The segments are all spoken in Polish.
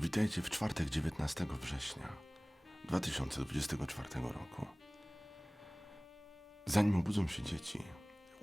Witajcie w czwartek 19 września 2024 roku. Zanim obudzą się dzieci,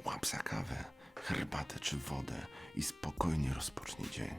łap za kawę, herbatę czy wodę i spokojnie rozpocznij dzień.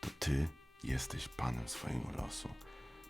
To ty jesteś panem swojego losu,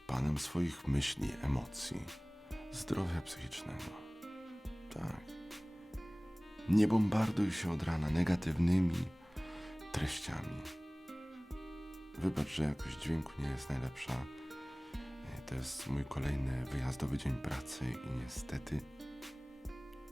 panem swoich myśli, emocji, zdrowia psychicznego. Tak. Nie bombarduj się od rana negatywnymi treściami. Wybacz, że jakość dźwięku nie jest najlepsza. E, To jest mój kolejny wyjazdowy dzień pracy i niestety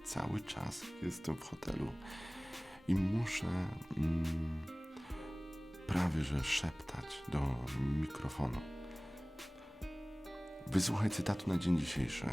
cały czas jestem w hotelu i muszę mm, prawie że szeptać do mikrofonu. Wysłuchaj cytatu na dzień dzisiejszy.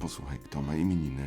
Posłuchaj, kto ma imieniny.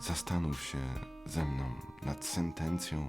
Zastanów się ze mną nad sentencją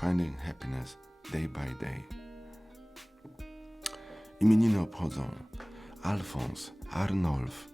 Finding Happiness Day by Day. Imieniny obchodzą Alfons, Arnolf,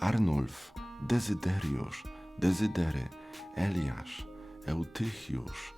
Arnulf, Dezyderiusz, Dezydery, Eliasz, Eutychiusz,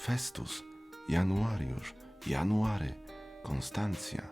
Festus, Januariusz, January, Konstancja,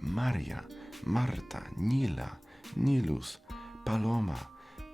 Maria, Marta, Nila, Nilus, Paloma,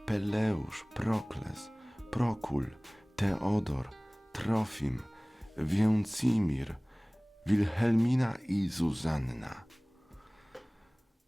Peleusz, Prokles, Prokul, Teodor, Trofim, Więcimir, Wilhelmina i Zuzanna.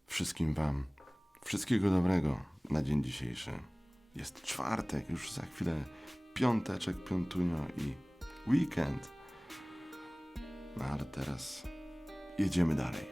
Wszystkim Wam wszystkiego dobrego na dzień dzisiejszy. Jest czwartek, już za chwilę piąteczek, piątunio i weekend. No ale teraz jedziemy dalej.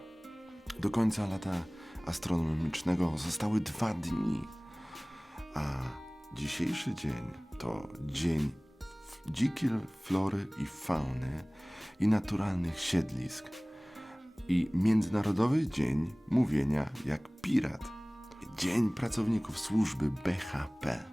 Do końca lata astronomicznego zostały dwa dni, a dzisiejszy dzień to dzień dzikiej flory i fauny i naturalnych siedlisk i Międzynarodowy Dzień Mówienia jak Pirat. Dzień Pracowników Służby BHP.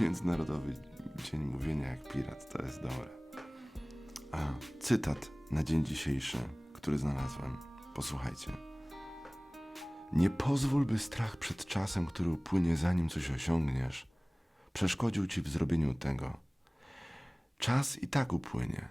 Międzynarodowy Dzień Mówienia jak Pirat, to jest dobre. A cytat na dzień dzisiejszy, który znalazłem. Posłuchajcie. Nie pozwól, by strach przed czasem, który upłynie zanim coś osiągniesz, przeszkodził ci w zrobieniu tego. Czas i tak upłynie.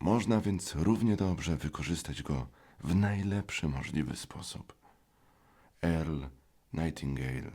Można więc równie dobrze wykorzystać go w najlepszy możliwy sposób. Earl Nightingale.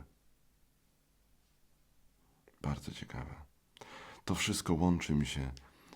Bardzo ciekawe. To wszystko łączy mi się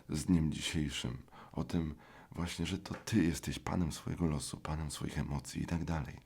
z dniem dzisiejszym. O tym właśnie, że to ty jesteś panem swojego losu, panem swoich emocji i tak dalej.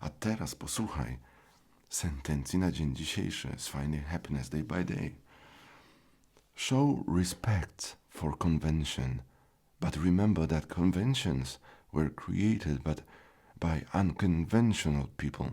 A teraz posłuchaj sentencji na dzień dzisiejszy z fajnej Happiness Day by Day. Show respect for convention, but remember that conventions were created but by unconventional people.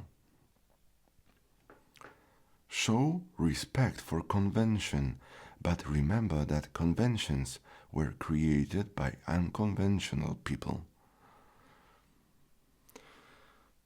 Show respect for convention, but remember that conventions were created by unconventional people.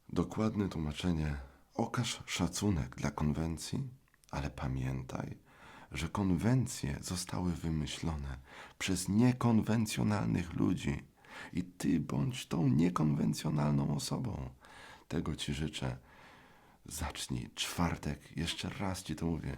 Dokładne tłumaczenie. Okaż szacunek dla konwencji, ale pamiętaj, że konwencje zostały wymyślone przez niekonwencjonalnych ludzi i ty bądź tą niekonwencjonalną osobą. Tego ci życzę. Zacznij czwartek, jeszcze raz ci to mówię,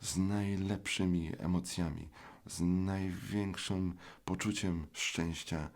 z najlepszymi emocjami, z największym poczuciem szczęścia.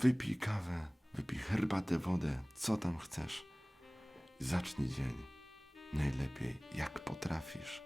Wypij kawę, wypij herbatę, wodę, co tam chcesz. Zacznij dzień najlepiej, jak potrafisz.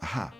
Aha.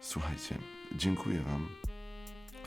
Słuchajcie, dziękuję Wam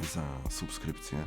za subskrypcję.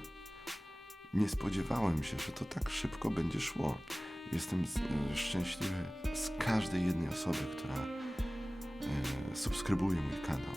Nie spodziewałem się, że to tak szybko będzie szło. Jestem e, szczęśliwy z każdej jednej osoby, która e, subskrybuje mój kanał.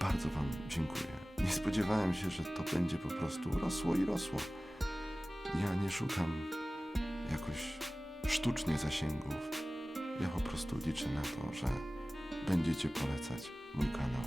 Bardzo Wam dziękuję. Nie spodziewałem się, że to będzie po prostu rosło i rosło. Ja nie szukam jakoś sztucznie zasięgów. Ja po prostu liczę na to, że będziecie polecać mój kanał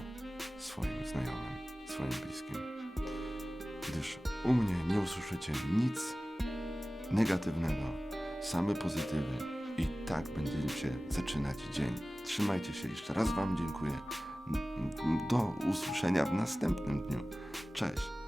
swoim znajomym, swoim bliskim. Gdyż u mnie nie usłyszycie nic negatywnego, same pozytywy i tak będziecie zaczynać dzień. Trzymajcie się, jeszcze raz Wam dziękuję. Do usłyszenia w następnym dniu. Cześć.